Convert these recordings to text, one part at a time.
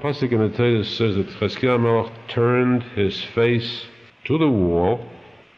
Pasuk in the says that Cheskia Melech turned his face to the wall.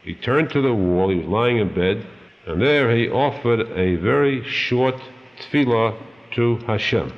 He turned to the wall. He was lying in bed, and there he offered a very short tefillah to Hashem.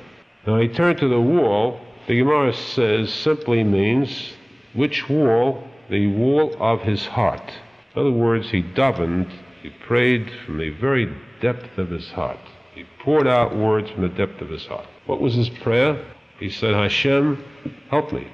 Now he turned to the wall. The Gemara says simply means which wall? The wall of his heart. In other words, he davened, he prayed from the very depth of his heart. He poured out words from the depth of his heart. What was his prayer? He said, Hashem, help me.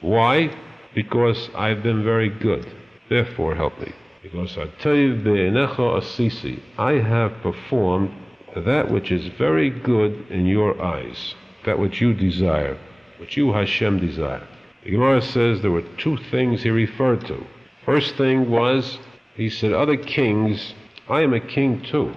Why? Because I've been very good. Therefore, help me. Because asisi, I have performed that which is very good in your eyes, that which you desire, which you, Hashem, desire. The Gemara says there were two things he referred to. First thing was, he said, other kings, I am a king too,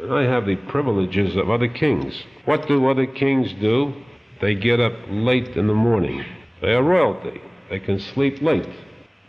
and I have the privileges of other kings. What do other kings do? They get up late in the morning. They are royalty. They can sleep late.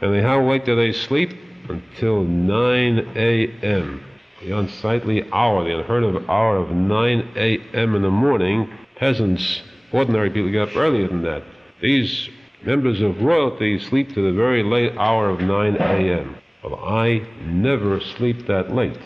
And how late do they sleep? Until 9 a.m. The unsightly hour, the unheard of hour of 9 a.m. in the morning. Peasants, ordinary people get up earlier than that. These members of royalty sleep to the very late hour of 9 a.m. Well, I never sleep that late.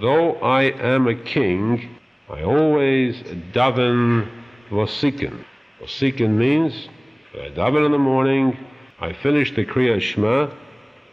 Though I am a king, I always daven vosikin. Vosikin means that I daven in the morning, I finish the Kriya Shema,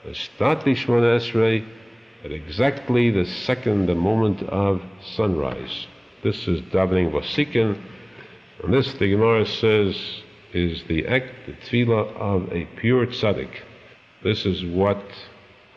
I start the Shemona Esrei at exactly the second, the moment of sunrise. This is davening vosikin, and this, the Gemara says, is the act, the tefillah of a pure tzaddik. This is what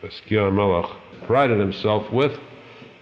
Cheskia Melech prided himself with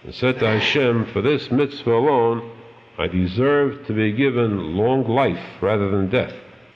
and said to Hashem, For this mitzvah alone, I deserve to be given long life rather than death.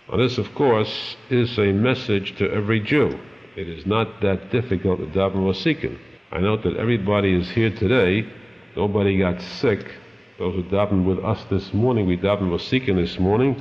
Now, this, of course, is a message to every Jew. It is not that difficult to daven vosikin. I note that everybody is here today. Nobody got sick. Those who davened with us this morning, we davened vosikin this morning.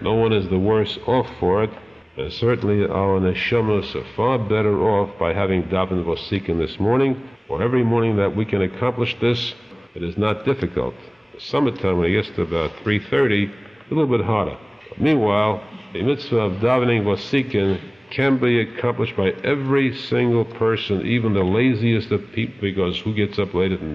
No one is the worse off for it. And certainly our neshamas are far better off by having davened vosikin this morning. For every morning that we can accomplish this, it is not difficult. Summertime, when it gets to about 3.30, a little bit. But meanwhile, the mitzvah of davening vosikin can be accomplished by every single person, even the laziest of people, because who gets up later than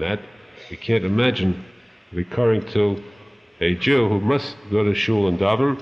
that? We can't imagine recurring to a Jew who must go to shul and daven,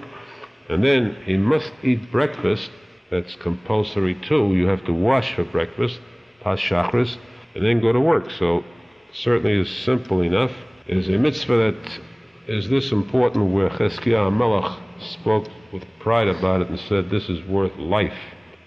and then he must eat breakfast. That's compulsory too. You have to wash for breakfast, pas shachris, and then go to work. So certainly is simple enough. Is a mitzvah that is this important where Cheskia Melech spoke with pride about it and said this is worth life.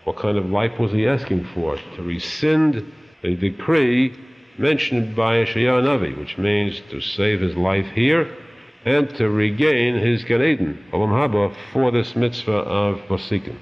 What kind of life was he asking for? To rescind a decree mentioned by Yeshayahu Navi, which means to save his life here and to regain his Gan Eden, Olam Haba, for this mitzvah of Vosikin.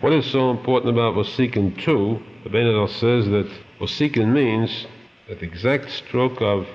What is so important about Vosikin too? The Benedal says that Vosikin means that the exact stroke of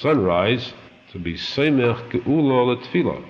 sunrise to be Semech Geula Letfilah.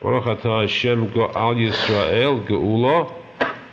Baruch Atah Hashem Go'al Yisrael Geula.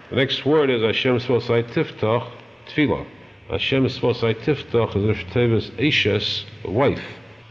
The next word is Hashem Svosai Tiftach Tfilah. Hashem Svosai Tiftach is Rosh Tevis Eshes, the wife.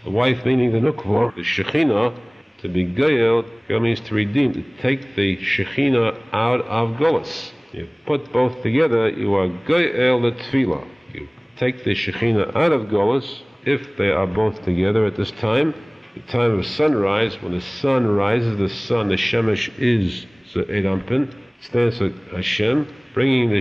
The wife meaning the Nukva, the Shekhinah, to be Goyel, means to redeem, to take the Shekhinah out of Golas. You put both together, you are Goyel the Tfilah. You take the Shekhinah out of Golas, if they are both together at this time, the time of sunrise, when the sun rises, the sun, the Shemesh is the Edampin, stands for Hashem, bringing the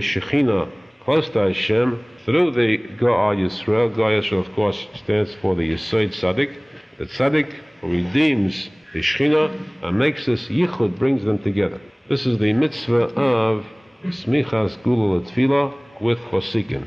Shekhinah close to Hashem through the Ga'al Yisrael. Ga'al Yisrael, of course, stands for the Yisoid Tzaddik. The Tzaddik redeems the Shekhinah and makes this Yichud, brings them together. This is the mitzvah of Smichas Geula Tfilah with Vosikin.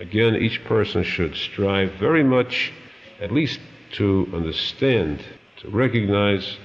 Again, each person should strive very much, at least to understand, to recognize,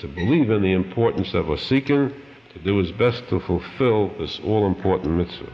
to believe in the importance of Vosikin, to do his best to fulfill this all important mitzvah.